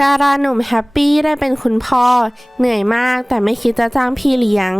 ดาราหนุ่มแฮปปี้ได้เป็นคุณพ่อ เหนื่อยมากแต่ไม่คิดจะจ้างพี่เลี้ยง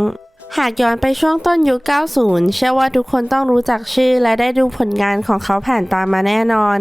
หากย้อนไปช่วงต้นยุค 90 เชื่อว่าทุกคนต้องรู้จักชื่อและได้ดูผลงานของเขาผ่านตามาแน่นอน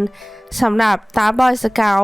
สำหรับตาบอยสเกล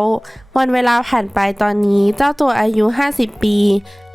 วันเวลาผ่านไปตอนนี้เจ้าตัวอายุ 50 ปี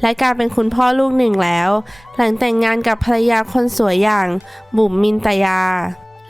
และกายเป็นคุณพ่อลูกหนึ่งแล้ว หลังแต่งงานกับภรรยาคนสวยอย่าง บุ๋มมินตยา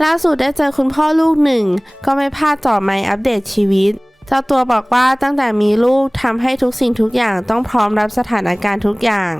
ล่าสุดได้เจอคุณพ่อลูกหนึ่ง ก็ไม่พลาดจ่อไมค์อัปเดตชีวิต เจ้าตัวบอกว่าตั้งแต่มีลูกทำให้ทุกสิ่งทุกอย่างต้องพร้อมรับสถานการณ์ทุกอย่าง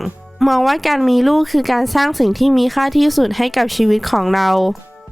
มองว่าการมีลูกคือการสร้างสิ่งที่มีค่าที่สุดให้กับชีวิตของเรา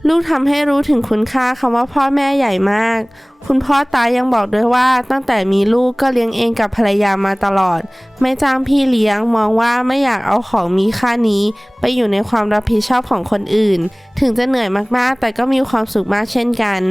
ลูกทำให้รู้ถึงคุณค่าคำว่าพ่อแม่ใหญ่มาก คุณพ่อตายังบอกด้วยว่าตั้งแต่มีลูกก็เลี้ยงเองกับภรรยามาตลอด ไม่จ้างพี่เลี้ยงมองว่าไม่อยากเอาของมีค่านี้ ไปอยู่ในความรับผิดชอบของคนอื่น ถึงจะเหนื่อยมากๆ แต่ก็มีความสุขมากเช่นกัน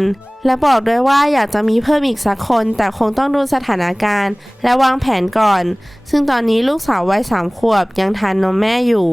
และบอกด้วยว่าอยากจะมีเพิ่มอีกสักคน แต่คงต้องดูสถานการณ์ และวางแผนก่อน ซึ่งตอนนี้ลูกสาววัยสามขวบยังทานนมแม่อยู่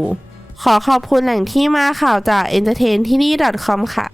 ขอขอบคุณแหล่งที่มาข่าวจาก entertain ที่นี่ .com ค่ะ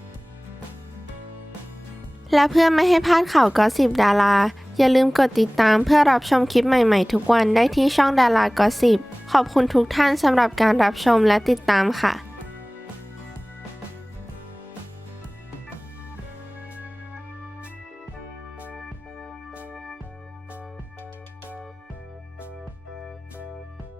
และเพื่อไม่ให้พลาดข่าวกอสิบดารา อย่าลืมกดติดตามเพื่อรับชมคลิปใหม่ๆ ทุกวันได้ที่ช่องดารากอสิบขอบคุณทุกท่านสำหรับการรับชมและติดตามค่ะ